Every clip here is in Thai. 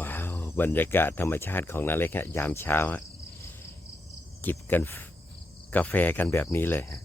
ว้าว บรรยากาศธรรมชาติของนาเล็กฮะยามเช้าฮะจิบกันกาแฟกันแบบนี้เลยฮะ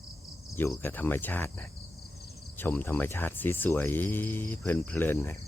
อยู่กับธรรมชาตินะ ชมธรรมชาติสีสวยเพลินๆนะ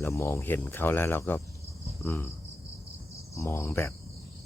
เรามองเห็นเขาแล้วเราก็ อืม มองแบบ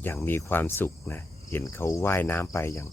อย่างมีความสุขนะ เห็นเขาว่ายน้ำไปอย่าง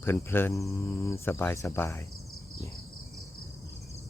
เพลินๆสบายๆนี่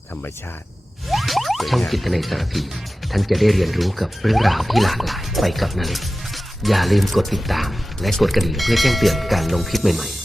ธรรมชาติ ช่องจิตในสารพี ท่านจะได้เรียนรู้กับเรื่องราวที่หลากหลายไปกับนาเล็ก อย่าลืมกดติดตาม และกดกระดิ่งเพื่อแจ้งเตือนการลงคลิปใหม่ๆ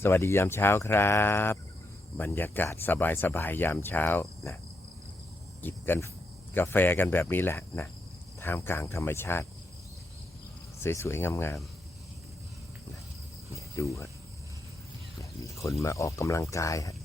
สวัสดียามเช้าครับ บรรยากาศสบายๆยามเช้านะหยิบกันกาแฟกันแบบนี้แหละนะท่ามกลางธรรมชาติ สวยๆ งามๆนะเนี่ยดูครับมีคนมาออกกำลังกายฮะ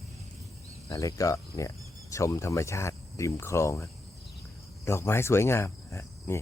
อะไรก็เนี่ยชมธรรมชาติริมคลองดอกไม้สวยงามฮะนี่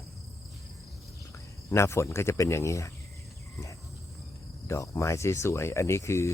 หน้าฝนก็จะเป็นอย่างนี้ดอกไม้สวยๆอันนี้คือ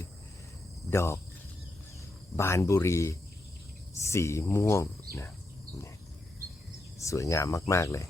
ดอกบานบุรี สีม่วงนะสวยงามมาก ๆ เลย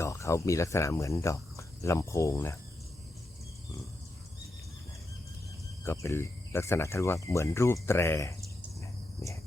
ดอกเขามีลักษณะเหมือนดอกลำโพงนะ ก็เป็นลักษณะที่ว่าเหมือนรูปแตรนะเนี่ย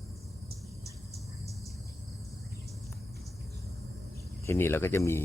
ที่นี่เราก็จะมี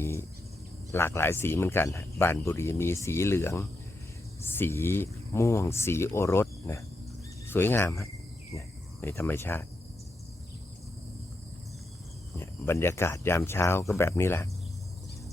หลากหลายสีเหมือนกันบานบุรีมีสีเหลือง สีม่วง สีโอรสนะสวยงามฮะในธรรมชาติบรรยากาศยามเช้าก็แบบนี้แหละ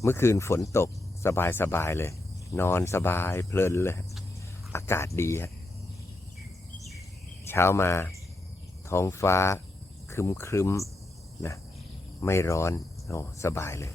เมื่อคืนฝนตกสบายสบายเลย นอนสบายเพลินเลย อากาศดีฮะเช้ามาท้องฟ้าครึมครึมนะไม่ร้อน โอ้สบายเลย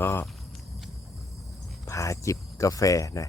ก็พาจิบกาแฟนะ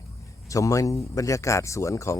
ชมบรรยากาศสวนของ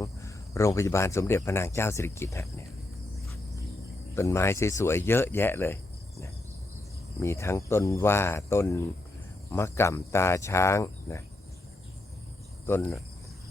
โรงพยาบาลสมเด็จพระนางเจ้าสิริกิติ์ฮะเนี่ยต้นไม้สวยๆเยอะแยะเลยนะมีทั้งต้นว่าต้นมะก่ำตาช้างนะต้น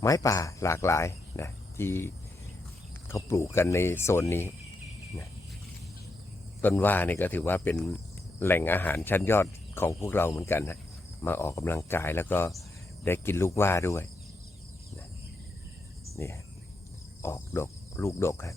ไม้ป่าหลากหลายนะที่ เขาปลูกกันในโซนนี้นะต้นว่านี่ก็ถือว่าเป็นแหล่งอาหารชั้นยอดของพวกเราเหมือนกันนะมาออกกำลังกายแล้วก็ได้กินลูกว่าด้วยนะนี่ออกดกลูกดกฮะ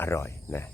อร่อยนะ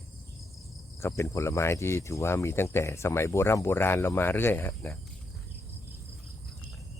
ก็เป็นผลไม้ที่ถือว่ามีตั้งแต่สมัยโบราณโบราณเรามาเรื่อยฮะนะ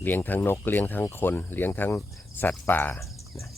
เลี้ยงทั้งนกเลี้ยงทั้งคนเลี้ยงทั้งสัตว์ป่านะ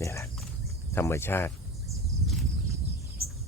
นี่แหละ ธรรมชาติ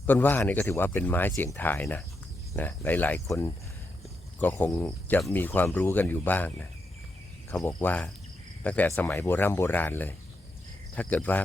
ต้นว่านี่ก็ถือว่าเป็นไม้เสี่ยงทายนะนะหลาย ๆ คนก็คงจะมีความรู้กันอยู่บ้างนะเขาบอกว่าตั้งแต่สมัยโบราณโบราณเลย ถ้าเกิดว่า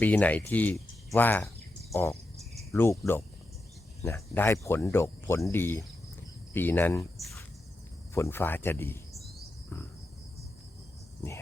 ปีไหนที่ว่าออกลูกดกนะได้ผลดกผลดี ปีนั้นฝนฟ้าจะดีนี่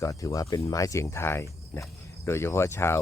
ก็ถือว่าเป็นไม้เสียงทายนะ ดยเฉพาะชาว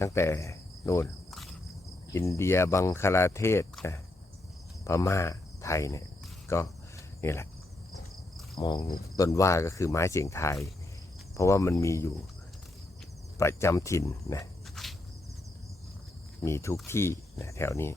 ตั้งแต่โน่นอินเดียบังคลาเทศนะพม่าไทยเนี่ยก็นี่แหละ มองต้นว่าก็คือไม้เสียงไทย เพราะว่ามันมีอยู่ประจำถิ่นนะมีทุกที่นะแถวนี้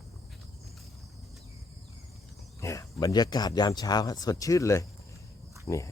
เนี่ยบรรยากาศยามเช้าสดชื่นเลยนี่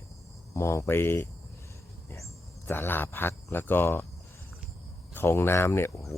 มองไป ศาลาพักแล้วก็ท้องน้ำเนี่ย โอ้โห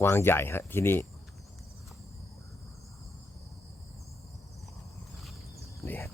กว้างใหญ่ฮะที่นี่เนี่ย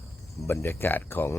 บรรยากาศของ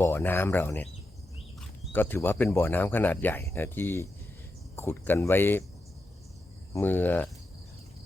บ่อน้ำเราเนี่ย ก็ถือว่าเป็นบ่อน้ำขนาดใหญ่นะที่ขุดกันไว้เมื่อ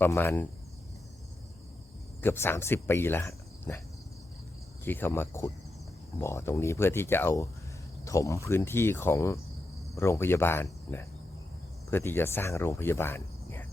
ประมาณเกือบ 30 ปีแล้วนะที่เขามาขุดบ่อตรงนี้เพื่อที่จะเอา ถมพื้นที่ของโรงพยาบาลนะเพื่อที่จะสร้างโรงพยาบาลเนี่ย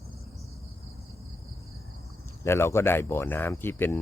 แล้วเราก็ได้บ่อน้ำที่เป็น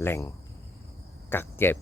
แหล่งกักเก็บ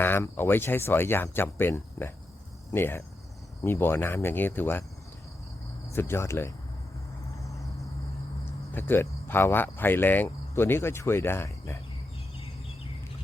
น้ำเอาไว้ใช้สอยยามจำเป็นนะนี่ฮะมีบ่อน้ำอย่างนี้ถือว่าสุดยอดเลย ถ้าเกิดภาวะภัยแล้งตัวนี้ก็ช่วยได้นะ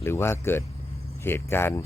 หรือว่าเกิดเหตุการณ์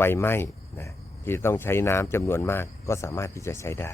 ไฟไหม้นะที่ต้องใช้น้ำจำนวนมากก็สามารถที่จะใช้ได้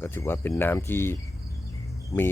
ก็ถือว่าเป็นน้ำที่มี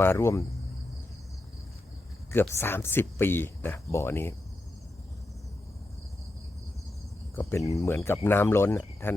มาร่วมเกือบ 30 ปีนะบ่อนี้ ก็เป็นเหมือนกับน้ำล้นท่าน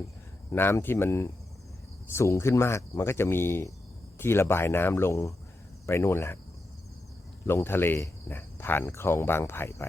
น้ำที่มันสูงขึ้นมาก มันก็จะมีที่ระบายน้ำลงไปนู่นแหละ ลงทะเลนะผ่านคลองบางไผ่ไป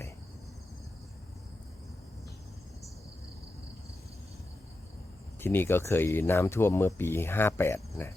ที่นี่ก็เคยน้ำท่วมเมื่อปี 58 นะ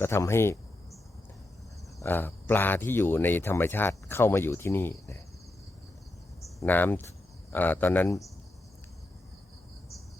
ก็ทำให้อ่าปลาที่อยู่ในธรรมชาติเข้ามาอยู่ที่นี่นะน้ำอตอนนั้น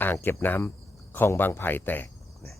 อ่างเก็บน้ำคลองบางไผ่แตกนะ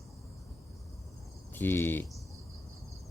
ที่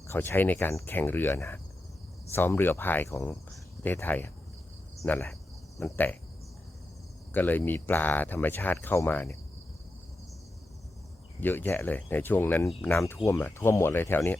เขาใช้ในการแข่งเรือนะ ซ้อมเรือพายของประเทศไทยนั่นแหละ มันแตก ก็เลยมีปลาธรรมชาติเข้ามาเนี่ย เยอะแยะเลย ในช่วงนั้นน้ำท่วมอะท่วมหมดเลยแถวนี้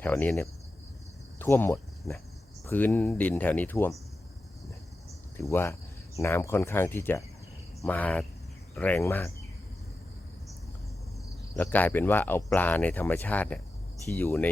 แถวนี้เนี่ยท่วมหมดนะพื้นดินแถวนี้ท่วมนะถือว่าน้ำค่อนข้างที่จะมาแรงมาก แล้วกลายเป็นว่าเอาปลาในธรรมชาติเนี่ย ที่อยู่ใน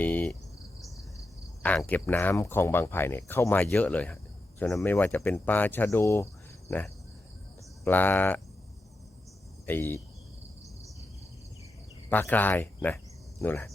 อ่างเก็บน้ำคลองบางไผ่เนี่ยเข้ามาเยอะเลยฮะฉะนั้นไม่ว่าจะเป็นปลาชะโดนะปลาไอปลากรายนะนู่นแหละ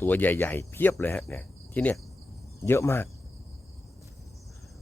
ตัวใหญ่ ๆ เพียบเลยฮะเนี่ยที่เนี่ยเยอะมาก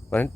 เพราะฉะนั้น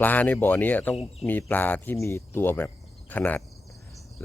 ปลาในบ่อนี้ต้องมีปลาที่มีตัวแบบขนาด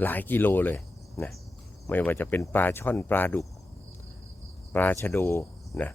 หลายกิโลเลยนะไม่ว่าจะเป็นปลาช่อนปลาดุก ปลาชะโดนะ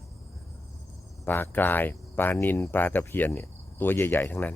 ปลากราย ปลานินปลาตะเพียนเนี่ยตัวใหญ่ ๆ ทั้งนั้น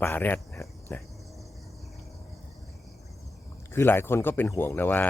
ปลาแรดนะฮะนะ คือหลายคนก็เป็นห่วงนะว่า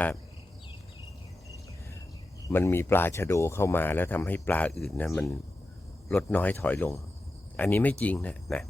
มันมีปลาชะโดเข้ามาแล้วทำให้ปลาอื่นนะมันลดน้อยถอยลง อันนี้ไม่จริงนะนะ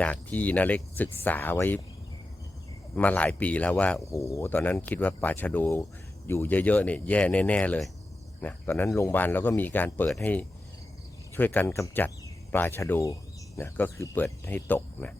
จากที่นาเล็กศึกษาไว้ มาหลายปีแล้วว่าโอ้โหตอนนั้นคิดว่าปลาชะโดอยู่เยอะๆเนี่ยแย่แน่ๆเลยนะตอนนั้นโรงพยาบาลเราก็มีการเปิดให้ช่วยกันกำจัดปลาชะโดนะก็คือเปิดให้ตกนะ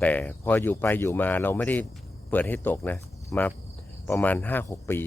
แต่พออยู่ไปอยู่มาเราไม่ได้เปิดให้ตกนะมาประมาณห้าหกปี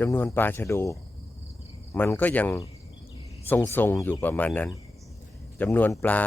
จำนวนปลาชะโด มันก็ยังทรงๆอยู่ประมาณนั้นจำนวนปลา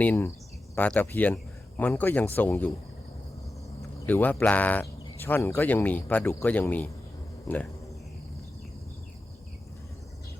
นิน ปลาตะเพียนมันก็ยังทรงอยู่ หรือว่าปลาช่อนก็ยังมีปลาดุกก็ยังมีนะ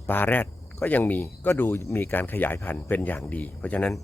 ปลาแรดก็ยังมีก็ดูมีการขยายพันธุ์เป็นอย่างดี เพราะฉะนั้น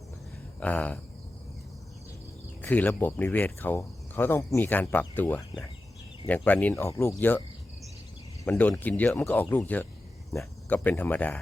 คือระบบนิเวศเขาเขาต้องมีการปรับตัวนะอย่างปลานินออกลูกเยอะ มันโดนกินเยอะมันก็ออกลูกเยอะนะก็เป็นธรรมดา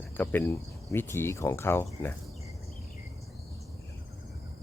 นะก็เป็นวิถีของเขานะ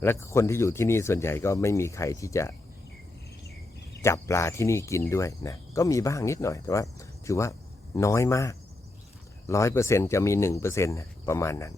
และคนที่อยู่ที่นี่ส่วนใหญ่ก็ไม่มีใครที่จะจับปลาที่นี่กินด้วยนะก็มีบ้างนิดหน่อย แต่ว่าถือว่าน้อยมากร้อยเปอร์เซ็นจะมีหนึ่งเปอร์เซ็นประมาณนั้น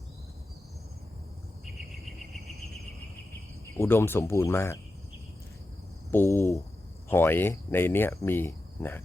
อุดมสมบูรณ์มาก ปูหอยในเนี้ยมีนะ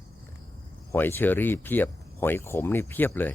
หอยเชอรี่เพียบ หอยขมนี่เพียบเลย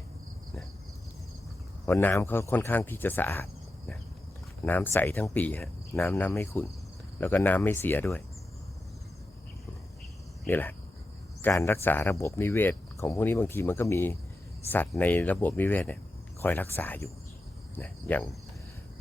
นะเพราะน้ำเขาค่อนข้างที่จะสะอาด นะน้ำใสทั้งปีฮะน้ำน้ำไม่ขุ่นแล้วก็น้ำไม่เสียด้วย นี่แหละ การรักษาระบบนิเวศ ของพวกนี้บางทีมันก็มีสัตว์ในระบบนิเวศเนี่ยคอยรักษาอยู่นะอย่าง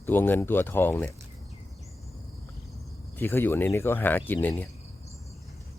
ตัวเงินตัวทองเนี่ย ที่เขาอยู่ในนี้ก็หากินในนี้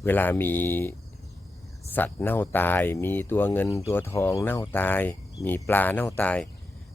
เวลามีสัตว์เน่าตาย มีตัวเงินตัวทองเน่าตาย มีปลาเน่าตาย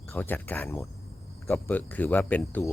เขาจัดการหมด ก็เปิดคือว่าเป็นตัว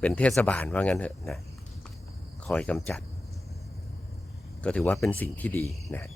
เป็นเทศบาลว่างั้นเถอะนะคอยกำจัด ก็ถือว่าเป็นสิ่งที่ดีนะ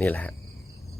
นี่แหละ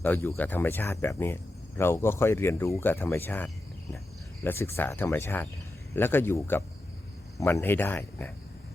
เราอยู่กับธรรมชาติแบบนี้ เราก็ค่อยเรียนรู้กับธรรมชาตินะและศึกษาธรรมชาติ แล้วก็อยู่กับมันให้ได้นะ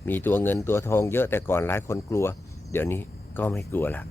มีตัวเงินตัวทองเยอะแต่ก่อนหลายคนกลัว เดี๋ยวนี้ก็ไม่กลัวละ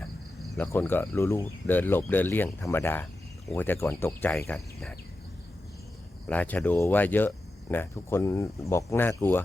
นะแล้วคนก็รู้ๆเดินหลบเดินเลี่ยงธรรมดา โอ้แต่ก่อนตกใจกันนะปลาชะโดว่าเยอะนะทุกคนบอกน่ากลัว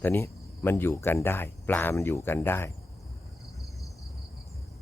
ตอนนี้มันอยู่กันได้ ปลามันอยู่กันได้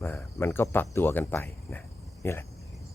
อ่ามันก็ปรับตัวกันไปนะนี่แหละ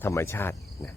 ธรรมชาตินะ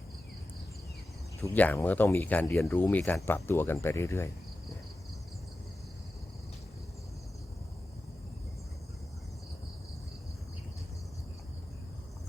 ทุกอย่างมันก็ต้องมีการเรียนรู้มีการปรับตัวกันไปเรื่อยๆนะ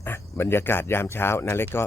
อะ บรรยากาศยามเช้านาเล็กก็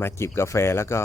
มาจิบกาแฟแล้วก็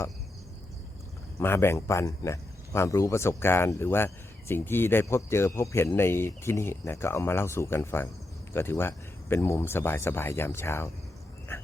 มาแบ่งปันนะความรู้ประสบการณ์ หรือว่าสิ่งที่ได้พบเจอพบเห็นในที่นี่นะก็เอามาเล่าสู่กันฟัง ก็ถือว่าเป็นมุมสบายๆยามเช้า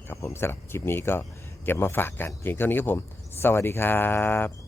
ครับผมสำหรับคลิปนี้ก็เก็บมาฝากกันเพียงเท่านี้ครับผม สวัสดีครับ